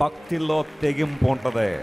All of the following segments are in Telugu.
భక్తిలో తెగింపు ఉంటుంది.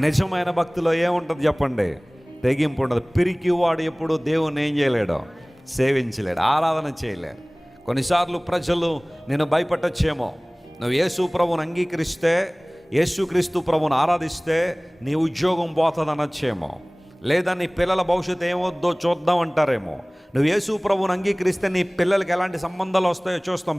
నిజమైన భక్తిలో ఏముంటుంది చెప్పండి? తెగింపు ఉండదు. పిరికివాడు ఎప్పుడు దేవుని ఏం చేయలేడు? సేవించలేడు. ఆరాధన చేయలేడు. కొన్నిసార్లు ప్రజలు నేను భయపెట్టచ్చేమో. నువ్వు యేసు ప్రభుని అంగీకరిస్తే యేసుక్రీస్తు ప్రభుని ఆరాధిస్తే నీ ఉద్యోగం పోతుంది అనొచ్చేమో లేదా నీ పిల్లల భవిష్యత్తు ఏమొద్దో చూద్దాం అంటారేమో. నువ్వు యేసు ప్రభువుని అంగీకరిస్తే నీ పిల్లలకి ఎలాంటి సంబంధాలు వస్తాయో చూస్తాం.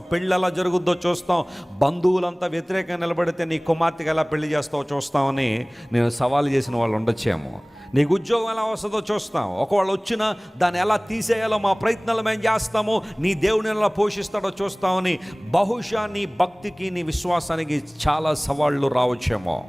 పెళ్ళి ఎలా జరుగుద్దో చూస్తాం. బంధువులంతా వ్యతిరేకంగా నిలబడితే నీ కుమార్తెకి ఎలా పెళ్ళి చేస్తావో చూస్తామని నేను సవాల్ చేసిన వాళ్ళు ఉండొచ్చేమో. నీకు ఉద్యోగం ఎలా వస్తుందో చూస్తాం. ఒకవేళ వచ్చినా దాన్ని ఎలా తీసేయాలో మా ప్రయత్నాలు మేము చేస్తాము. నీ దేవుని ఎలా పోషిస్తాడో చూస్తామని బహుశా నీ భక్తికి నీ విశ్వాసానికి చాలా సవాళ్ళు రావచ్చేమో.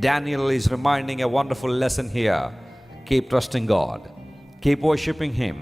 Daniel is reminding a wonderful lesson here. Keep trusting God, keep worshiping Him,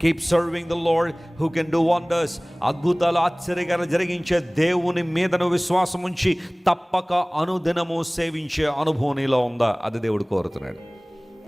keep serving the Lord who can do wonders అద్భుతాలు ఆశ్చర్యకరాలు జరిగించే దేవుని మీదను విశ్వాసం ఉంచి తప్పక అనుదినము సేవించే అనుభవం నీలో ఉందా? అది దేవుడు కోరుతున్నాడు.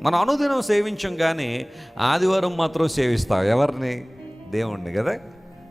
మనం అనుదినం సేవించం కానీ ఆదివారం మాత్రం సేవిస్తాం. ఎవరిని? దేవుణ్ణి కదా.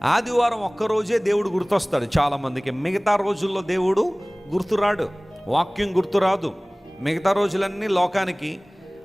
ఆదివారం ఒక్కరోజే దేవుడు గుర్తొస్తాడు. చాలామందికి మిగతా రోజుల్లో దేవుడు గుర్తురాడు. వాక్యం గుర్తురాదు. మిగతా రోజులన్నీ లోకానికి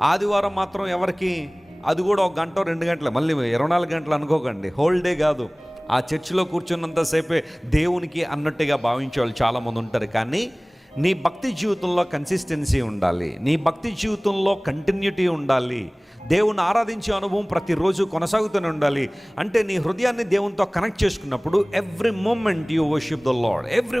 ఆదివారం మాత్రం ఎవరికి అది కూడా ఒక గంట రెండు గంటలు. మళ్ళీ ఇరవై నాలుగు గంటలు అనుకోకండి. హోల్ డే కాదు. ఆ చర్చిలో కూర్చున్నంతసేపే దేవునికి అన్నట్టుగా భావించే వాళ్ళు చాలామంది ఉంటారు. కానీ నీ భక్తి జీవితంలో కన్సిస్టెన్సీ ఉండాలి. నీ భక్తి జీవితంలో కంటిన్యూటీ ఉండాలి. దేవుని ఆరాధించే అనుభవం ప్రతిరోజు కొనసాగుతూనే ఉండాలి. అంటే నీ హృదయాన్ని దేవునితో కనెక్ట్ చేసుకున్నప్పుడు every moment you worship the lord every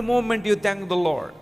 moment you thank the lord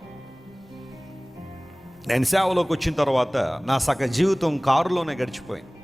నేను సేవలోకి వచ్చిన తర్వాత నా సగ జీవితం కారులోనే గడిచిపోయింది.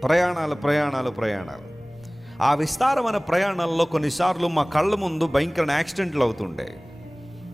ప్రయాణాలు ప్రయాణాలు ప్రయాణాలు. ఆ విస్తారమైన ప్రయాణాల్లో కొన్నిసార్లు మా కళ్ళ ముందు భయంకరమైన యాక్సిడెంట్లు అవుతుండే.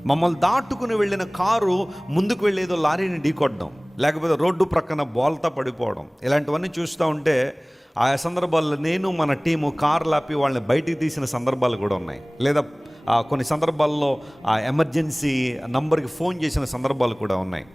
మమ్మల్ని దాటుకుని వెళ్ళిన కారు ముందుకు వెళ్ళేదో లారీని ఢీకొట్టడం లేకపోతే రోడ్డు ప్రక్కన బోల్తా పడిపోవడం ఇలాంటివన్నీ చూస్తూ ఉంటే ఆ సందర్భాల్లో నేను మన టీము కారు లాపి వాళ్ళని బయటికి తీసిన సందర్భాలు కూడా ఉన్నాయి. లేదా కొన్ని సందర్భాల్లో ఆ ఎమర్జెన్సీ నంబర్కి ఫోన్ చేసిన సందర్భాలు కూడా ఉన్నాయి.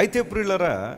అయితే ప్రియులరా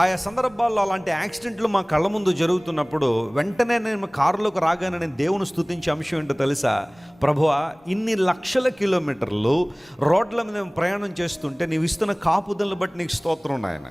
ఆయా సందర్భాల్లో అలాంటి యాక్సిడెంట్లు మా కళ్ళ ముందు జరుగుతున్నప్పుడు వెంటనే నేను కారులోకి రాగానే నేను దేవుని స్థుతించే అంశం ఏంటో తెలుసా? ప్రభువా ఇన్ని లక్షల కిలోమీటర్లు రోడ్ల మీద మేము ప్రయాణం చేస్తుంటే నీవు ఇస్తున్న కాపుదలను బట్టి నీకు స్తోత్రం నాయన.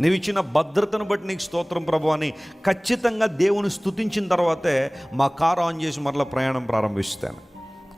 నీవు ఇచ్చిన భద్రతను బట్టి నీకు స్తోత్రం ప్రభు అని ఖచ్చితంగా దేవుని స్థుతించిన తర్వాతే మా కారు ఆన్ చేసి మరలా ప్రయాణం ప్రారంభిస్తాను.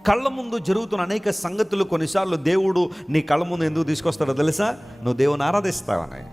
కళ్ళ ముందు జరుగుతున్న అనేక సంగతులు కొన్నిసార్లు దేవుడు నీ కళ్ళ ముందు ఎందుకు తీసుకొస్తాడో తెలుసా? నువ్వు దేవుని ఆరాధిస్తావని.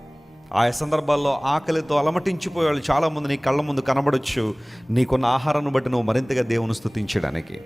ఆయా సందర్భాల్లో ఆకలితో అలమటించిపోయే వాళ్ళు చాలామంది నీ కళ్ళ ముందు కనబడొచ్చు. నీకున్న ఆహారాన్ని బట్టి నువ్వు మరింతగా దేవుని స్థుతించడానికి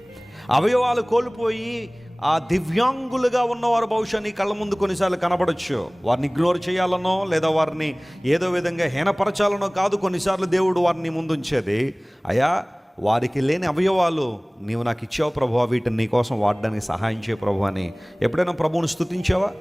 అవయవాలు కోల్పోయి ఆ దివ్యాంగులుగా ఉన్నవారు బహుశా నీ కళ్ళ ముందు కొన్నిసార్లు కనబడొచ్చు. వారిని ఇగ్నోర్ చేయాలనో లేదా వారిని ఏదో విధంగా హీనపరచాలనో కాదు కొన్నిసార్లు దేవుడు వారిని ముందుంచేది. అయా వారికి లేని అవయవాలు నీవు నాకు ఇచ్చావు ప్రభు వీటిని నీ కోసం వాడడానికి సహాయం చేయ ప్రభు అని. ఎప్పుడైనా ప్రభువుని స్తుతించావా?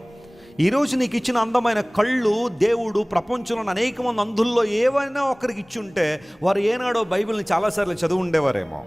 ఈరోజు నీకు ఇచ్చిన అందమైన కళ్ళు దేవుడు ప్రపంచంలో అనేక మంది అందుల్లో ఏవైనా ఒకరికి ఇచ్చి ఉంటే వారు ఏనాడో బైబిల్ని చాలాసార్లు చదువు ఉండేవారేమో.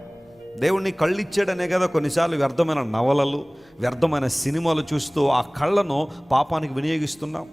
దేవుడిని కళ్ళు ఇచ్చాడనే కదా కొన్నిసార్లు వ్యర్థమైన నవలలు వ్యర్థమైన సినిమాలు చూస్తూ ఆ కళ్ళను పాపానికి వినియోగిస్తున్నాం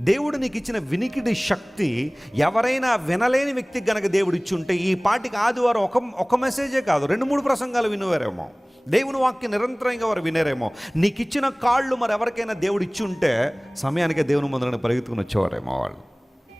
దేవుడు నీకు ఇచ్చిన వినికిడి శక్తి ఎవరైనా వినలేని వ్యక్తికి గనక దేవుడు ఇచ్చి ఉంటే ఈ పాటికి ఆదివారం ఒక ఒక మెసేజే కాదు రెండు మూడు ప్రసంగాలు వినేవారేమో. దేవుని వాక్యం నిరంతరంగా వారు వినేరేమో. నీకు ఇచ్చిన కాళ్ళు మరి ఎవరికైనా దేవుడు ఇచ్చి ఉంటే సమయానికే దేవుని ముందరని పరిగెత్తుకుని వచ్చేవారేమో వాళ్ళు.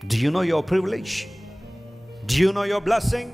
Do you know your privilege do you know your blessing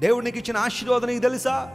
దేవుడు నీకు ఇచ్చిన ఆశీర్వాదం నీకు తెలుసా?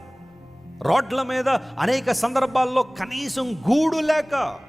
రోడ్ల మీద అనేక సందర్భాల్లో కనీసం గూడు లేక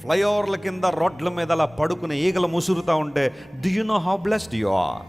ఫ్లైఓవర్ల కింద రోడ్ల మీద అలా పడుకుని ఈగలు ముసురుతూ ఉంటే do you know how blessed you are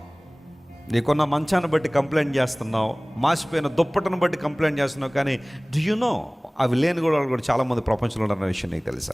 నీకున్న మంచాన్ని బట్టి కంప్లైంట్ చేస్తున్నావు మాసిపోయిన దుప్పటను బట్టి కంప్లైంట్ చేస్తున్నావు కానీ డి యు నో అవి లేని కూడా వాళ్ళు కూడా చాలామంది ప్రపంచంలో ఉన్న విషయం నీకు తెలుసా?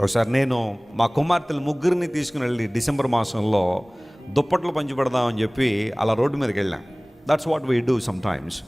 ఒకసారి నేను మా కుమార్తెలు ముగ్గురిని తీసుకుని వెళ్ళి డిసెంబర్ మాసంలో దుప్పట్లు పంచిపెడదామని చెప్పి అలా రోడ్డు మీదకి వెళ్ళాం. That's what we do sometimes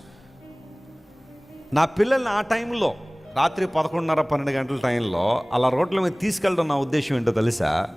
నా పిల్లల్ని ఆ టైంలో రాత్రి పదకొండున్నర పన్నెండు గంటల టైంలో అలా రోడ్ల మీద తీసుకెళ్ళడం నా ఉద్దేశం ఏంటో తెలుసా?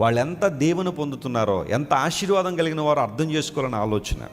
వాళ్ళు ఎంత దేవుని పొందుతున్నారో ఎంత ఆశీర్వాదం కలిగిన వారో అర్థం చేసుకోవాలని ఆలోచన.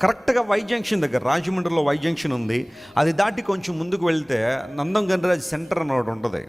కరెక్ట్గా వై జంక్షన్ దగ్గర రాజమండ్రిలో వై జంక్షన్ ఉంది. అది దాటి కొంచెం ముందుకు వెళ్తే నందంగనిరాజ్ సెంటర్ అని ఒకటి ఉంటుంది.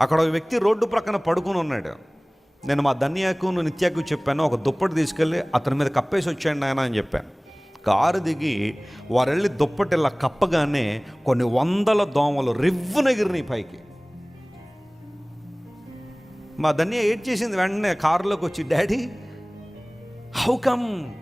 అక్కడ ఒక వ్యక్తి రోడ్డు ప్రక్కన పడుకుని ఉన్నాడు. నేను మా ధన్యాకు నిత్యాకు చెప్పాను ఒక దుప్పటి తీసుకెళ్ళి అతని మీద కప్పేసి వచ్చాడు ఆయన అని చెప్పాను. కారు దిగి వారెళ్ళి దుప్పటిలా కప్పగానే కొన్ని వందల దోమలు రివ్వున ఎగిరినాయి పైకి. మా ధన్య ఏడ్ చేసింది వెంటనే కారులోకి వచ్చి daddy how come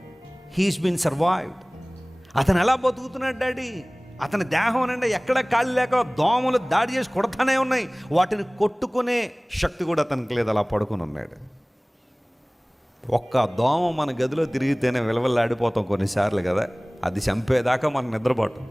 he's been survived? అతను ఎలా బతుకుతున్నాడు డాడీ? అతని దేహం అంటే ఎక్కడ కాళ్ళు లేక దోమలు దాడి చేసి కొడతానే ఉన్నాయి. వాటిని కొట్టుకునే శక్తి కూడా అతనికి లేదు. అలా పడుకుని ఉన్నాడు. ఒక్క దోమ మన గదిలో తిరిగితేనే విలవల్లాడిపోతాం కొన్నిసార్లు కదా. అది చంపేదాకా మనం నిద్రపోవటం.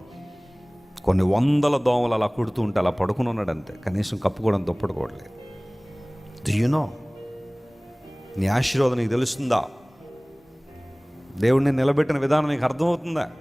కొన్ని వందల దోమలు అలా కుడుతూ ఉంటే అలా పడుకుని ఉన్నాడు అంతే. కనీసం కప్పుకోవడం దుప్పడుకోవట్లేదు డు నీ ఆశీర్వాదం నీకు తెలుస్తుందా? దేవుడిని నిలబెట్టిన విధానం నీకు అర్థమవుతుందా?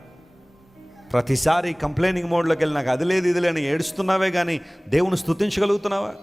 ప్రతిసారి కంప్లైనింగ్ మోడ్లోకి వెళ్ళి నాకు అది లేదు ఇది లేని ఏడుస్తున్నావే కానీ దేవుని స్తుతించగలుగుతున్నావా?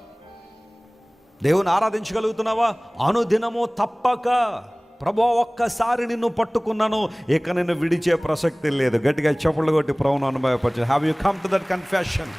దేవుని ఆరాధించగలుగుతున్నావా? అనుదినము తప్పక. ప్రభా ఒక్కసారి నిన్ను పట్టుకున్నాను. ఇక నిన్ను విడిచే ప్రసక్తి లేదు. గట్టిగా చెప్పులు కొట్టి ప్రభును అనుభవపరచు. Have you come to that confession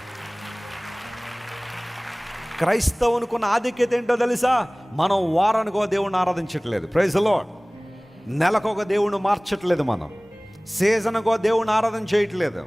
క్రైస్తవునుకున్న ఆధిక్యత ఏంటో తెలుసా? మనం వారానికో దేవుణ్ణి ఆరాధించట్లేదు. ప్రైజ్ లార్డ్ నెలకొక దేవుణ్ణి మార్చట్లేదు మనం. సీజన్కో దేవుణ్ణి ఆరాధన చేయట్లేదు.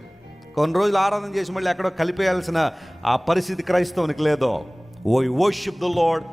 కొన్ని రోజులు ఆరాధన చేసి మళ్ళీ ఎక్కడో కలిపేయాల్సిన ఆ పరిస్థితి క్రైస్తవునికి లేదో. Why worship the lord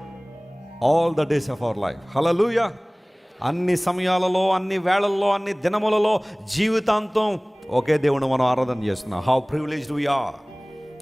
all the days of our life hallelujah అన్ని సమయాలలో అన్ని వేళల్లో అన్ని దినములలో జీవితాంతం ఒకే దేవుని మనం ఆరాధన చేస్తున్నాం. హౌ ప్రివిలేజ్ వీఆర్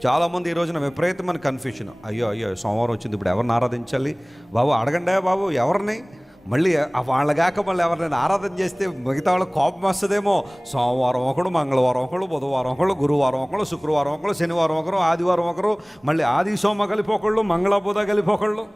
చాలామంది ఈ రోజున విపరీతమైన కన్ఫ్యూషన్ అయ్యో అయ్యో సోమవారం వచ్చింది ఇప్పుడు ఎవరిని ఆరాధించాలి? బాబు అడగండి బాబు ఎవరిని? మళ్ళీ ఆ వాళ్ళగాక మళ్ళీ ఎవరినైనా ఆరాధన చేస్తే మిగతా వాళ్ళకి కోపం వస్తుందేమో? సోమవారం ఒకడు మంగళవారం ఒకడు బుధవారం ఒకడు గురువారం ఒకడు శుక్రవారం ఒకడు శనివారం ఒకరు ఆదివారం ఒకరు మళ్ళీ ఆది సోమ కలిపోకళ్ళు మంగళ బుధ కలిపోకళ్ళు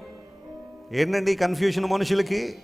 ఏంటండి కన్ఫ్యూషన్ మనుషులకి?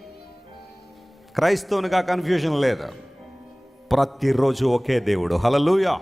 క్రైస్తవునిగా కన్ఫ్యూషన్ కన్ఫ్యూజన్ లేదు? ప్రతిరోజు ఒకే దేవుడు. Hallelujah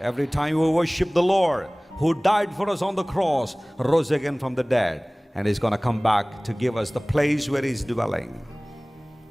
every time you worship the lord who died for us on the cross rose again from the dead and is gonna come back to give us the place where is dwelling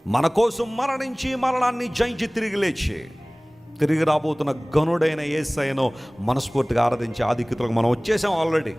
మన కోసం మరణించి మరణాన్ని జయించి తిరిగి లేచి తిరిగి రాబోతున్న గనుడైన ఏసైను మనస్ఫూర్తిగా ఆరాధించి ఆధిక్యతలకు మనం వచ్చేసాం ఆల్రెడీ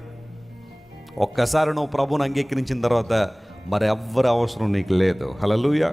ఒక్కసారి నువ్వు ప్రభుని అంగీకరించిన తర్వాత మరి ఎవరి అవసరం నీకు లేదు. హలలుయ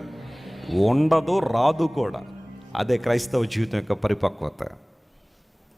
ఉండదు రాదు కూడా. అదే క్రైస్తవ జీవితం యొక్క పరిపక్వత.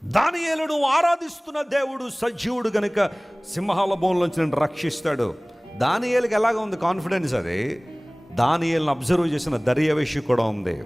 దానియేలును ఆరాధిస్తున్న దేవుడు సజీవుడు గనుక సింహాల బోన్లోంచి నన్ను రక్షిస్తాడు. దానియేలుకి ఎలాగ ఉంది కాన్ఫిడెన్స్ అది? దానియేలను అబ్జర్వ్ చేసిన దర్యవేషి కూడా ఉంది.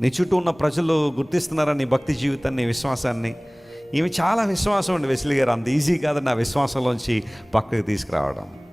నీ చుట్టూ ఉన్న ప్రజలు గుర్తిస్తున్నారా నీ భక్తి జీవితాన్ని విశ్వాసాన్ని? ఈమె చాలా విశ్వాసం అండి వెసిలి గారు. అంత ఈజీ కాదు నా విశ్వాసంలోంచి పక్కకి తీసుకురావడం.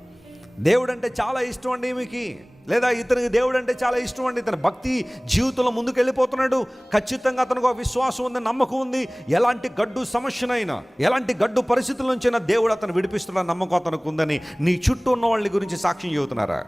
దేవుడు అంటే చాలా ఇష్టం అండి ఈమెకి. లేదా ఇతనికి దేవుడు అంటే చాలా ఇష్టం అండి. ఇతని భక్తి జీవితంలో ముందుకు వెళ్ళిపోతున్నాడు ఖచ్చితంగా అతనికి ఒక విశ్వాసం ఉంది నమ్మకం ఉంది. ఎలాంటి గడ్డు సమస్యనైనా ఎలాంటి గడ్డు పరిస్థితుల నుంచైనా దేవుడు అతను విడిపిస్తున్న నమ్మకం అతనికి ఉందని నీ చుట్టూ ఉన్న వాళ్ళ గురించి సాక్ష్యం చెబుతున్నారా?